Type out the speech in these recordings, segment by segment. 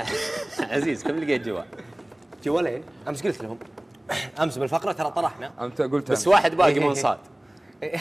عزيز كم لقيت جوال؟ جوالين. أمس قلت لهم. أمس بالفقرة ترى طرحنا. انت قلت بس واحد باقي إيه. ما انصاد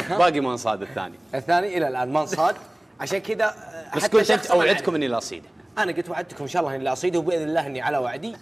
باقي ما انصاد الثاني. الثاني إلى الآن ما انصاد عشان كذا بس قلت انت أوعدكم. إني لا أصيده. أنا قلت وعدتكم إن شاء الله إني لا أصيده وبإذن الله إني على وعدي.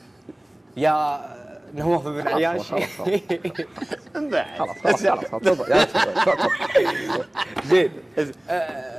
يا نواف بن عياش خلاص، خلاص. انبعد خلاص. زين.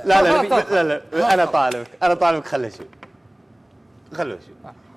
لا لا لا لا, أنا طالبك أنا طالبك خله شوي خله شوي ل-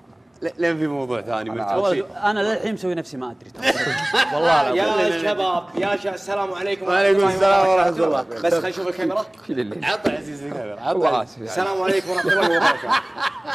لين في موضوع ثاني من أنا أول شيء. أنا للحين مسوي نفسي ما أدري. والله يا شباب يا شباب السلام عليكم وعليكم السلام ورحمة الله. بس خلينا نشوف الكاميرا. شيل اللي عط عزيز الكاميرا. والله عط اسف يعني. السلام عليكم ورحمة الله وبركاته.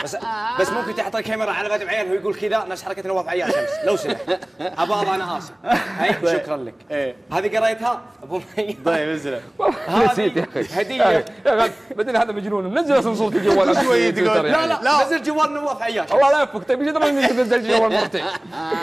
بس بس ممكن تحط الكاميرا على بدر عيان ويقول كذا نفس حركة نواف عياش امس لو سمحت. أبا أبا أنا آسف. هاي شكرا لك. إيه. هذه قريتها؟ أبو طيب إنزل. نسيت يا أخي. هدية. أخي، بعدين هذا مجنون. منزل أصلا صورة الجوال شوي تقول- لا لا نزل جوال نواف عياش الله لا يفك. إيش تبغى انك تنزل الجوال مرتين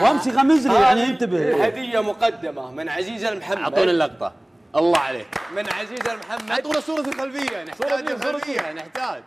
وامسي غمزني يعني انتبه. هدية مقدمة من عزيز المحمد. اعطونا اللقطة. الله عليك. من عزيز المحمد. أعطونا صورة الخلفية نحتاج الخلفية. نحتاج.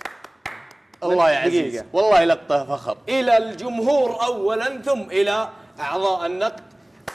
الله يا عزيز. والله لقطة فخر. إلى الجمهور اولا ثم إلى أعضاء النقد.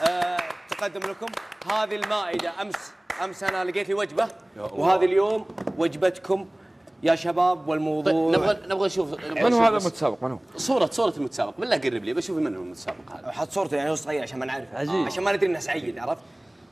آه تقدم لكم هذه المائدة. أمس أمس أنا لقيت لي وجبة. وهذه اليوم وجبتكم يا شباب طيب والموضوع نبغى نبغى نشوف من هو هذا المتسابق من هو؟ صورة صورة المتسابق. بالله قرب لي بشوف من هو المتسابق هذا. حط صورته يعني هو صغير عشان ما نعرفه. عجيب. عشان ما ندري إنه سعيد عرفت؟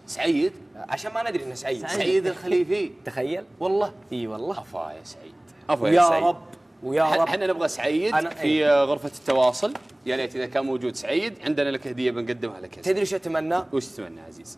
سعيد عشان ما ندري إنه سعيد. سعيد. الخليفي. تخيل. والله. إي والله. أفا يا سعيد. أفا ويا سعيد. رب. ويا رب. إحنا نبغى سعيد أنا- في آه، غرفة التواصل. يا ليت إذا كان موجود سعيد عندنا لك هدية بنقدمها لك يا سعيد. تدري شو أتمنى؟ وش تتمنى عزيز؟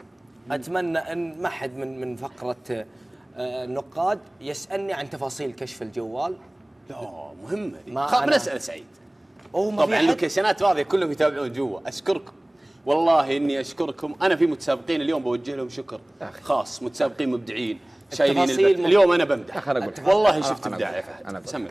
أتمنى إن ما حد من من فقرة النقاد يسالني عن تفاصيل كشف الجوال لا مهمة دي ما خلاص أنا- بنسأل سعيد طبعا؟ اللوكيشنات هذه كلهم يتابعون جوا اشكركم والله اني اشكركم أنا في متسابقين اليوم بوجه لهم شكر خاص متسابقين مبدعين شايلين اليوم أنا بمدح أخي أنا أقول والله أنا- شفت أنا ابداع يا أقول- فهد أقول- أنا أقول.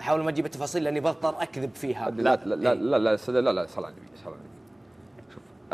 احاول ما أجيب التفاصيل لاني بضطر اكذب فيها لا لا لا لا لا لا لا صل على النبي صل على النبي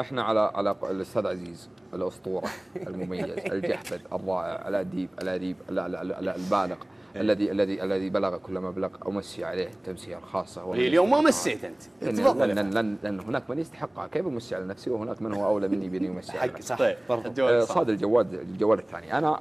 إحنا على على الأستاذ عزيز الأسطورة المميز الجحفل الرائع الأديب الأديب لا لا لا البالغ الذي الذي الذي بلغ كل مبلغ امسي عليه تمسيه الخاصه ومن اليوم ما. مسيت أنت. لأن, تفضل. لأن, لأن هناك من يستحقها. كيف امسي على نفسي وهناك من هو أولى مني بأن يمسي على حق نفسه صح. طيب آه، صح. صاد الجواد الجوال الثاني. أنا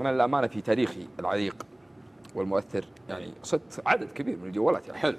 أنا للأمانة في تاريخي العريق والمؤثر يعني صدت عدد كبير من الجوالات يعني. حلو.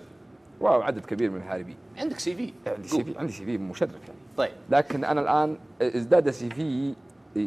وعدد كبير من الهاربين عندك CV عندي CV عندي CV مشرف يعني. طيب. لكن أنا الآن ازداد CV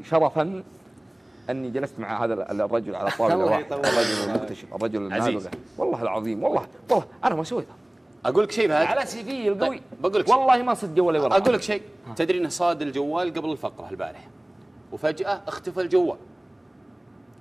شرفا أني جلست مع هذا الرجل على طاولة. الله واحد يطول الرجل المكتشف الرجل. النابغه والله العظيم والله والله أنا ما سويتها أقول لك شيء فهد على CV القوي. طيب، بقول لك شيء. والله ما صد جوالي ورا أقول لك شيء. تدري انه صاد الجوال قبل الفقرة البارحة. وفجأة اختفى الجوال.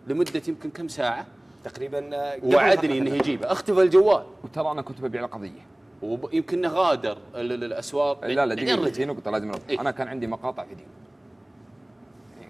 لمدة يمكن كم ساعة؟ تقريبا آه، وعدني إنه يجيبه. اختفى الجوال. وترى أنا كنت ببيع القضية. ويمكن انه غادر ال- ال- الأسواق. لا لا دقيقة. في نقطة لازم نوضح إيه. أنا كان عندي مقاطع فيديو.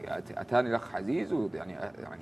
أت- أتاني الاخ عزيز ويعني يعني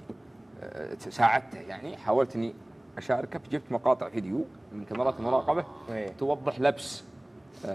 آه، ساعدته يعني حاولت إني أشاركه فجبت مقاطع فيديو من كاميرات المراقبه إيه. توضح لبس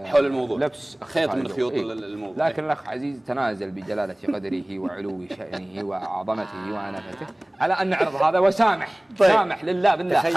حول الموضوع. لبس خيط من. خيوط إيه. ال- الموضوع. لكن الأخ عزيز تنازل بجلاله قدره وعلو شأنه وعظمته وانفته على أن نعرض هذا وسامح طيب. سامح لله بالله.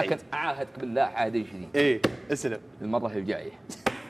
لكن اعاهدك بالله عهد شديد إيه اسلم المره الجايه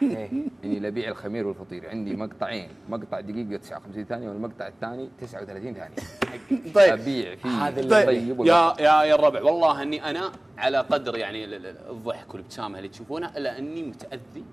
إيه. إني لبيع الخمير والفطير عندي مقطعين مقطع دقيقة 59 ثانية والمقطع الثاني 39 ثانية طيب أبيع فيه هذا اللي- طيب طيب يا يا يا الربع والله إني أنا على قدر يعني ال- ال- الضحك والابتسامة اللي تشوفونها الا اني متأذي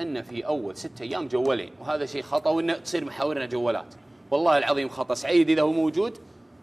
إن في أول ست أيام جوالين وهذا شيء خطأ وإنه تصير محاورنا جوالات. والله العظيم خطأ. سعيد إذا هو موجود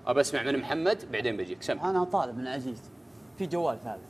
أبى أسمع من محمد بعدين بجيك سمع. أنا طالب من عزيز في جوال ثالث.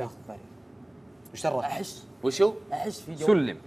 ياخذ طريق وش؟ أحس. وشو؟ أحس في جوال. سلم.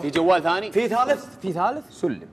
في جوال ثاني؟ في ثالث؟ في ثالث؟ سلم.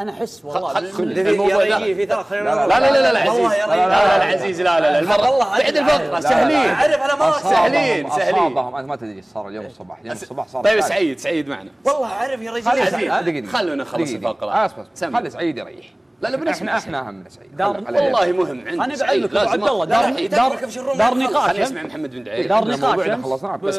أنا احس والله الموضوع في خلينا لا، لا لا لا لا عزيز لا. لا لا عزيز لا لا لا المره والله بعد. الفقره سهلين اعرف أنا ما. سهلين، سهلين. اصابهم انت ما تدري صار اليوم الصباح اليوم الصباح صار طيب. سعيد سعيد معنا والله اعرف يا آه، دقيقة خلونا نخلص. آه، سمع. خلي سعيد يريح لا لا بنسمع إحنا سعيد. إحنا اهم من سعيد والله مهم عندي أنا سعيد، بعلمك ابو عبد الله. دار دار دار نقاش خليني. اسمع محمد بن دعير دار نقاش خلصنا بس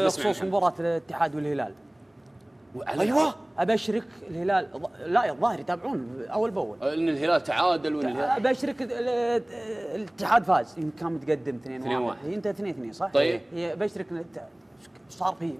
بخصوص محمد. مباراة الاتحاد والهلال أيوه. أبشرك الهلال لا الظاهر يتابعون أول بأول. إن الهلال تعادل وإن الهلال أبشرك ال- ال- الاتحاد فاز. يمكن كان متقدم 2 2-1. 1 أنت 2 2 صح؟ طيب. هي أبشرك صار في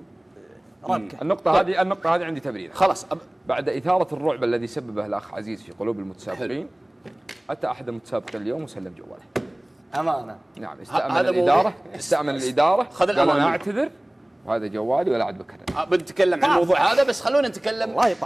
ربكه النقطة هذه النقطة هذه عندي تبرير. خلاص. أب... بعد إثارة الرعب الذي سببه الأخ عزيز في قلوب المتسابقين أتى أحد المتسابقين اليوم وسلم جواله أمانة. نعم استأمن الإدارة استأمن الإدارة خذ قال الأمان أنا. أعتذر. وهذا جوالي ولا عاد بكرر آه، بنتكلم عن الموضوع هذا بس خلونا نتكلم